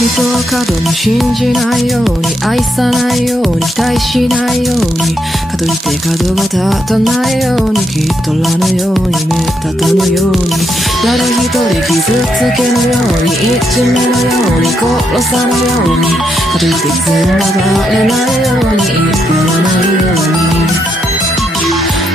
人を過度に信じないように愛さないように期待しないようにかといって角が立たないようにきっとらぬように目立たぬように誰一人傷つけぬようにいじめぬように殺さぬようにかといってつながれないように言わないように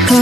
軽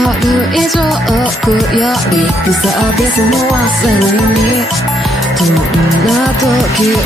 いジョークやリップサービスも忘れぬようにどんな時も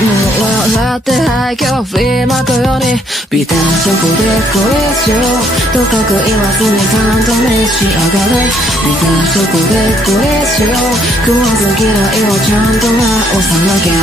笑って廃墟振りまくようにビターチョコでこれしようとかく言わずにちゃんと召し上がれビターチョコでこれしよう食わず嫌いをちゃんと直さなきゃ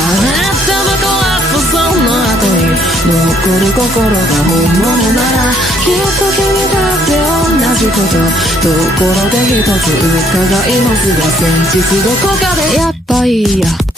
タバコはその後に残る心が本物ならきっと君だって同じことところで一つ伺いますが先日どこかでやっぱいいや。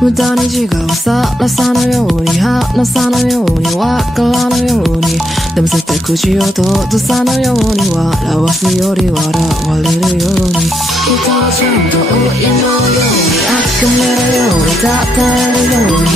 無駄に自我をさらさぬように話さぬようにわからぬように。でも絶対口を閉ざさぬように笑わすより笑われるように人をちゃんと親のように集めるように。称えるように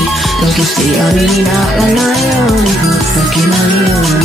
決して闇にならないようにふざけないように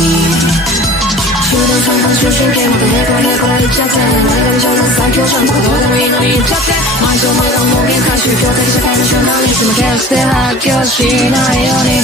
集団三番終身刑までへこらへこら言っちゃって前髪上手最強じゃんとどうでもいいのに言っちゃって毎週毎度もう限界宗教的社会の集団にしも決して発狂しないよう。に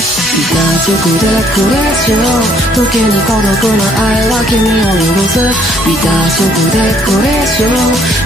大丈夫でこれしよう。時に孤独な愛は君を汚すビター食でこれしよう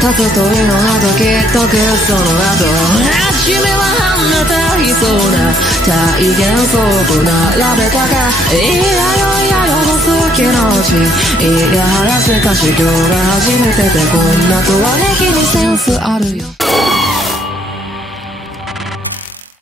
風とりの後きっとくその後初めは離れていそうな体現そうと並べたかいやよいやよ好きのうちいや話しかし今日が初めてでこんなとはね君センスあるよ